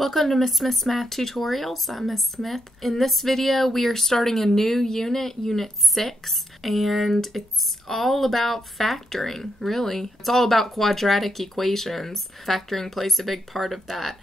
Welcome to Miss Smith's Math Tutorials. I'm Miss Smith. In this video, we are starting a new unit, Unit 6, and it's all about factoring, really. It's all about quadratic equations. Factoring plays a big part of that.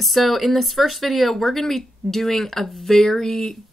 So in this first video, we're going to be doing a very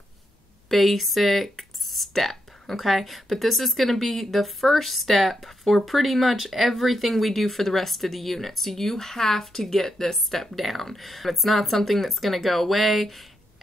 basic step okay? But this is going to be the first step for pretty much everything we do for the rest of the unit. So you have to get this step down. It's not something that's going to go away.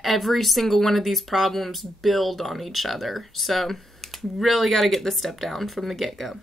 Every single one of these problems build on each other. So really got to get this step down from the get-go.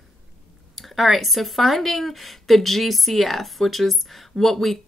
All right, so finding the GCF, which is what we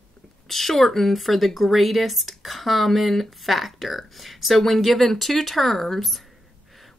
shorten for the greatest common factor. So when given two terms,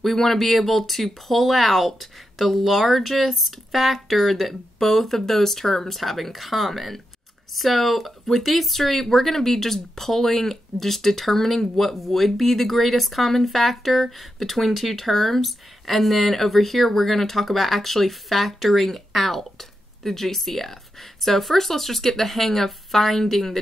we want to be able to pull out the largest factor that both of those terms have in common. So with these three, we're going to be just pulling, just determining what would be the greatest common factor between two terms. And then over here, we're going to talk about actually factoring out the GCF. So first, let's just get the hang of finding the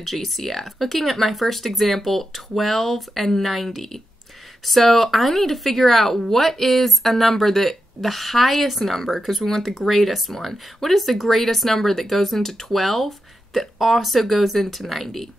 GCF. Looking at my first example, 12 and 90. So I need to figure out what is a number that the highest number, because we want the greatest one. What is the greatest number that goes into 12 that also goes into 90?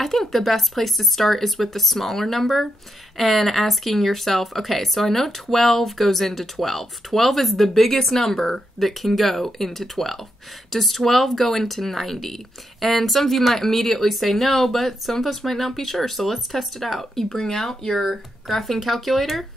I think the best place to start is with the smaller number and asking yourself, okay, so I know 12 goes into 12. 12 is the biggest number that can go into 12. Does 12 go into 90? And some of you might immediately say no, but some of us might not be sure, so let's test it out. You bring out your graphing calculator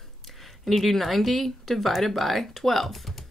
and you do 90 divided by 12.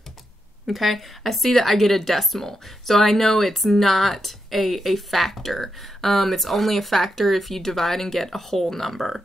Okay, I see that I get a decimal, so I know it's not a, a factor. Um, it's only a factor if you divide and get a whole number.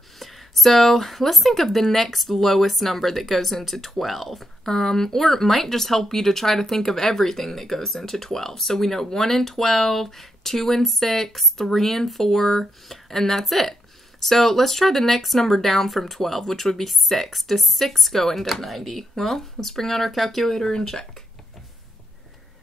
So let's think of the next lowest number that goes into 12. Um, or it might just help you to try to think of everything that goes into 12. So we know 1 and 12, 2 and 6, 3 and 4, and that's it. So let's try the next number down from 12, which would be 6. Does 6 go into 90? Well, let's bring out our calculator and check.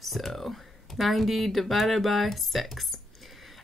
So 90 divided by 6.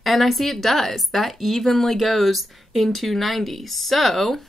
And I see it does. That evenly goes into 90. So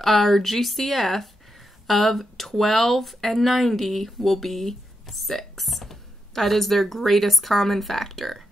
our GCF of 12 and 90 will be 6. That is their greatest common factor.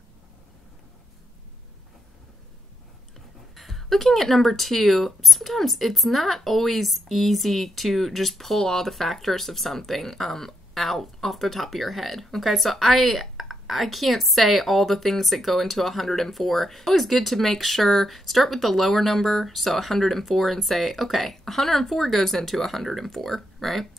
Looking at number two, sometimes it's not always easy to just pull all the factors of something um, out off the top of your head. Okay, so I I can't say all the things that go into 104. Always good to make sure, start with the lower number, so 104, and say, okay, 104 goes into 104, right?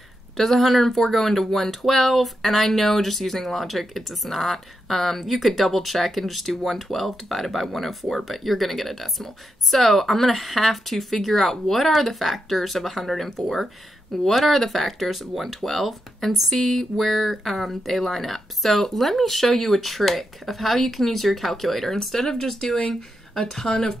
Does 104 go into 112? And I know just using logic, it does not. Um, you could double check and just do 112 divided by 104, but you're going to get a decimal. So I'm going to have to figure out what are the factors of 104 what are the factors of 112 and see where um, they line up. So let me show you a trick of how you can use your calculator. Instead of just doing a ton of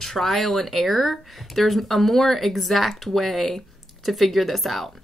trial and error, there's a more exact way to figure this out.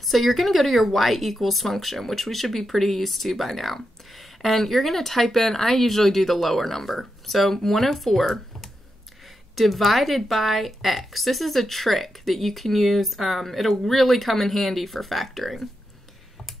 So you're going to go to your y equals function, which we should be pretty used to by now. And you're going to type in, I usually do the lower number. So 104 divided by x. This is a trick that you can use. Um, it'll really come in handy for factoring.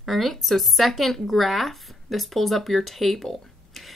All right, so second graph, this pulls up your table.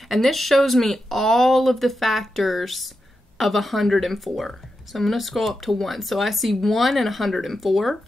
And this shows me all of the factors of 104. So I'm going to scroll up to 1. So I see 1 and 104,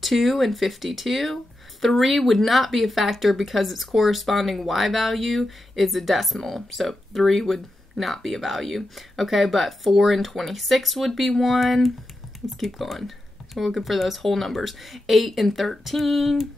2 and 52. 3 would not be a factor because its corresponding y value is a decimal. So 3 would not be a value. Okay, but 4 and 26 would be 1. Let's keep going. So we're looking for those whole numbers. 8 and 13.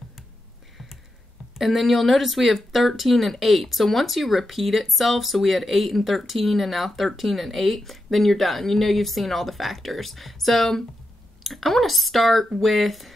And then you'll notice we have 13 and 8. So once you repeat itself, so we had 8 and 13 and now 13 and 8, then you're done. You know you've seen all the factors. So I want to start with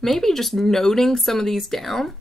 maybe just noting some of these down.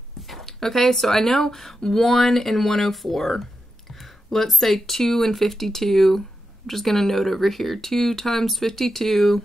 Okay, so I know 1 and 104 let's say 2 and 52. I'm just going to note over here 2 times 52,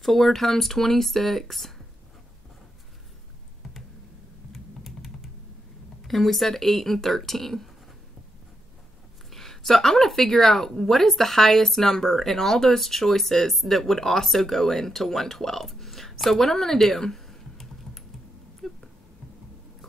4 times 26, and we said 8 and 13. So I want to figure out what is the highest number in all those choices that would also go into 112. So what I'm going to do,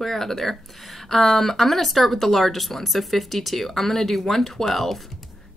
out of there, um, I'm going to start with the largest one, so 52. I'm going to do 112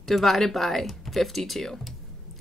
divided by 52.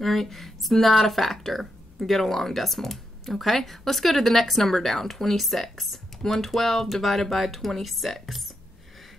All right, it's not a factor. Get a long decimal. Okay, let's go to the next number down, 26. 112 divided by 26.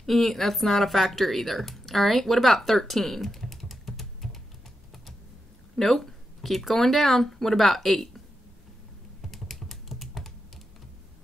E, that's not a factor either. All right, what about 13? Nope, keep going down. What about 8?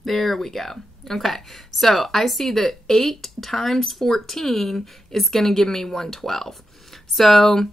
There we go. Okay, so I see that 8 times 14 is going to give me 112. So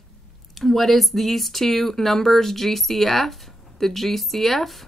what is these two numbers GCF? The GCF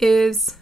is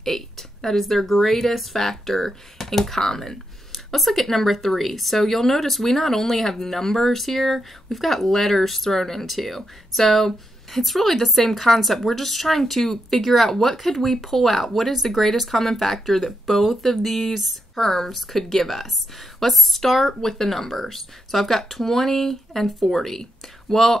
8. That is their greatest factor in common. Let's look at number 3. So you'll notice we not only have numbers here, we've got letters thrown in too. So it's really the same concept. We're just trying to figure out what could we pull out? What is the greatest common factor that both of these terms could give us? Let's start with the numbers. So I've got 20 and 40. Well,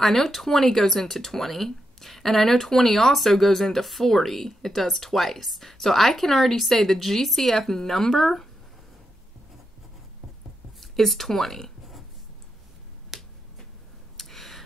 I know 20 goes into 20. And I know 20 also goes into 40. It does twice. So I can already say the GCF number is 20.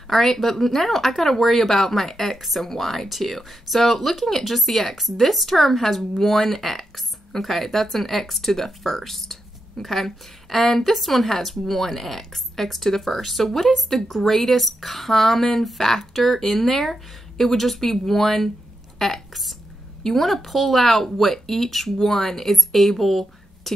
All right, but now I gotta worry about my x and y too. So looking at just the x, this term has one x, okay? That's an x to the first, okay? And this one has one x, x to the first. So what is the greatest common factor in there? it would just be 1x. You want to pull out what each one is able to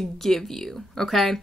give you, okay?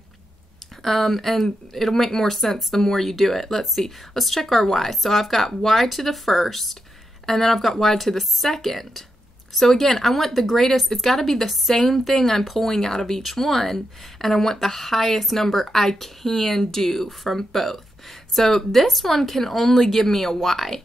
Um, and it'll make more sense the more you do it. Let's see. Let's check our y. So I've got y to the first, and then I've got y to the second. So again, I want the greatest, it's got to be the same thing I'm pulling out of each one, and I want the highest number I can do from both. So this one can only give me a y.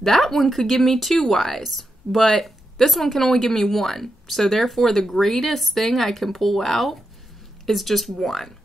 That one could give me two Ys, but this one can only give me one. So therefore, the greatest thing I can pull out is just one.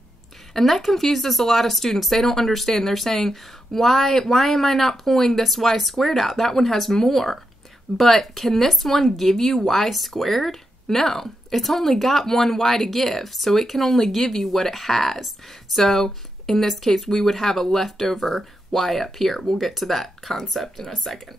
And that confuses a lot of students. They don't understand. They're saying, why, why am I not pulling this y squared out? That one has more. But can this one give you y squared? No, it's only got one y to give, so it can only give you what it has. So in this case, we would have a leftover y up here. We'll get to that concept in a second.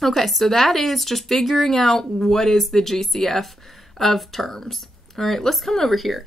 Okay, so that is just figuring out what is the GCF of terms. All right, let's come over here.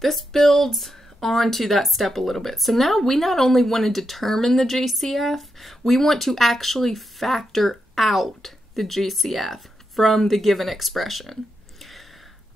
This builds onto that step a little bit. So now we not only want to determine the GCF, we want to actually factor out the GCF from the given expression.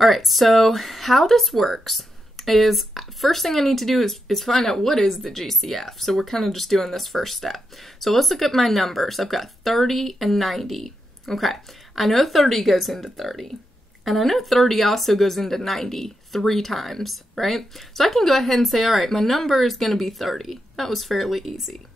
All right, so how this works is first thing I need to do is, is find out what is the GCF. So we're kind of just doing this first step. So let's look at my numbers. I've got 30 and 90. Okay, I know 30 goes into 30. And I know 30 also goes into 90 three times, right? So I can go ahead and say, all right, my number is going to be 30. That was fairly easy.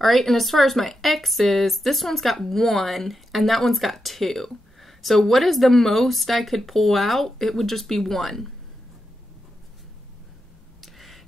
All right, and as far as my x's, this one's got 1 and that one's got 2. So what is the most I could pull out? It would just be 1.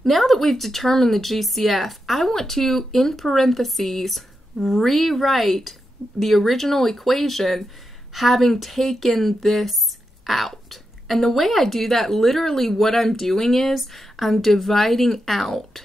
Now that we've determined the GCF, I want to, in parentheses, rewrite the original equation having taken this out. And the way I do that, literally what I'm doing is I'm dividing out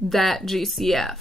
that GCF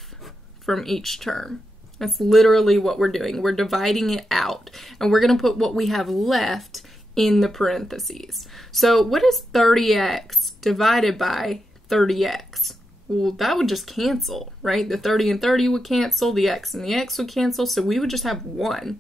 from each term. That's literally what we're doing. We're dividing it out. And we're going to put what we have left in the parentheses. So what is 30x divided by 30x? Well, that would just cancel, right? The 30 and 30 would cancel, the x and the x would cancel, so we would just have 1,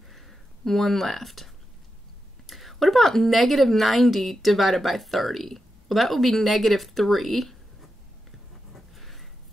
1 left. What about negative 90 divided by 30? Well, that would be negative 3.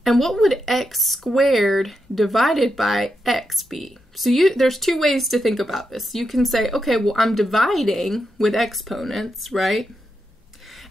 And what would x squared divided by x be? So you there's two ways to think about this. You can say, okay, well, I'm dividing with exponents, right?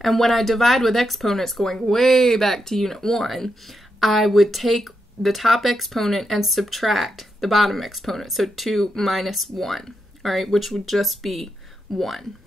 And when I divide with exponents going way back to unit 1, I would take the top exponent and subtract the bottom exponent. So 2 minus 1, all right, which would just be 1.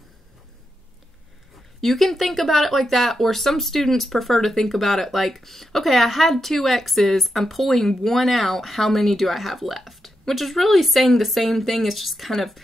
You can think about it like that, or some students prefer to think about it like, okay, I had two x's, I'm pulling one out, how many do I have left? Which is really saying the same thing, it's just kind of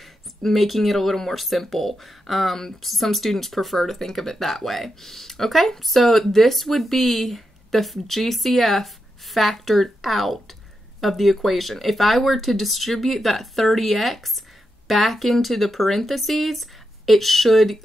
making it a little more simple. Um, some students prefer to think of it that way. Okay, so this would be the GCF factored out of the equation. If I were to distribute that 30x back into the parentheses, it should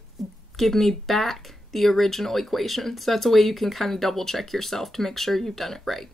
give me back the original equation. So that's a way you can kind of double check yourself to make sure you've done it right.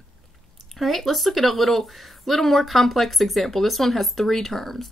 All right, let's look at a little, little more complex example. This one has three terms.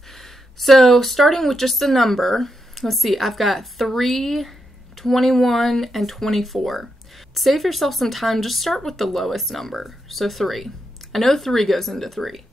So starting with just the number, let's see, I've got 3, 21, and 24. Save yourself some time, just start with the lowest number, so 3. I know 3 goes into 3.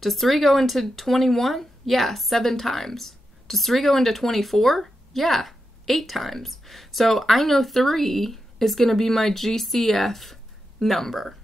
Does 3 go into 21? Yeah, 7 times. Does 3 go into 24? Yeah, 8 times. So I know 3 is going to be my GCF number.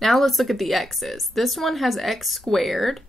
Now let's look at the x's. This one has x squared.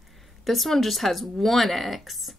This one just has 1x.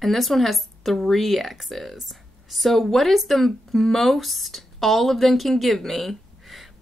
And this one has 3 x's. So what is the most all of them can give me,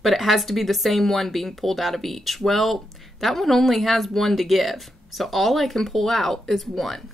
but it has to be the same one being pulled out of each? Well, that one only has one to give. So all I can pull out is one.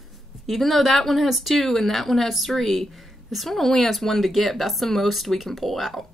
Even though that one has two and that one has three, this one only has one to give. That's the most we can pull out.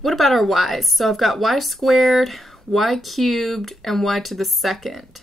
What about our y's? So I've got y squared, y cubed, and y to the second.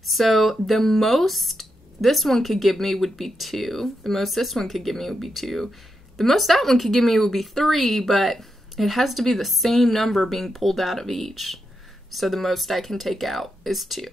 So the most this one could give me would be 2. The most this one could give me would be 2. The most that one could give me would be 3, but it has to be the same number being pulled out of each. So the most I can take out is 2.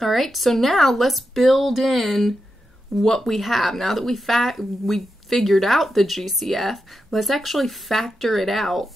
All right, so now let's build in what we have. Now that we fact we figured out the GCF, let's actually factor it out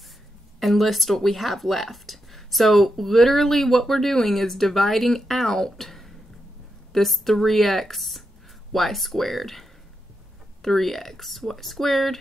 and list what we have left. So literally what we're doing is dividing out this 3x y squared. 3x y squared,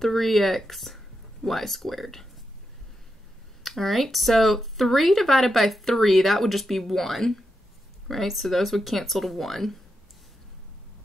3x y squared. All right, so 3 divided by 3, that would just be 1, right? So those would cancel to 1.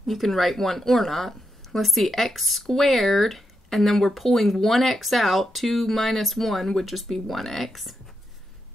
You can write 1 or not. Let's see, x squared, and then we're pulling 1x out. 2 minus 1 would just be 1x,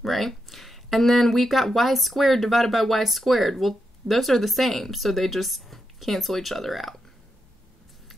right? And then we've got y squared divided by y squared. Well, those are the same, so they just cancel each other out.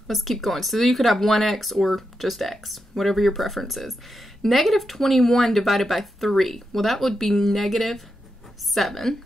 Let's keep going. So you could have 1x or just x, whatever your preference is. Negative 21 divided by 3. Well, that would be negative 7.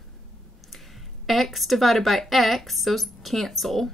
x divided by x, those cancel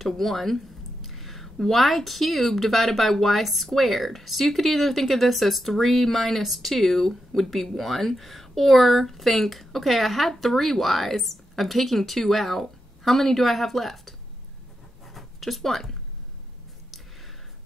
to 1. y cubed divided by y squared. So you could either think of this as 3 minus 2 would be 1, or think, okay, I had three y's. I'm taking two out. How many do I have left? Just one.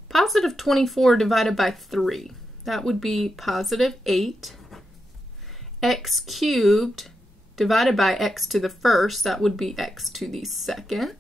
Positive 24 divided by 3. That would be positive 8. x cubed divided by x to the first. That would be x to the second.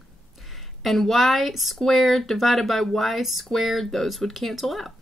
And y squared divided by y squared, those would cancel out.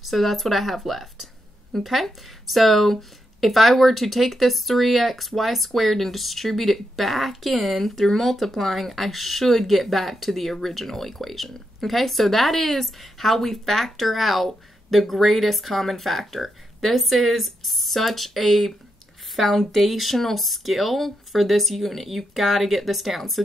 So that's what I have left. Okay, so if I were to take this 3x y squared and distribute it back in through multiplying, I should get back to the original equation. Okay, so that is how we factor out the greatest common factor. This is such a foundational skill for this unit. You've got to get this down. So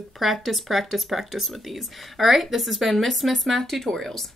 practice, practice, practice with these. All right, this has been Miss Smith's Math Tutorials.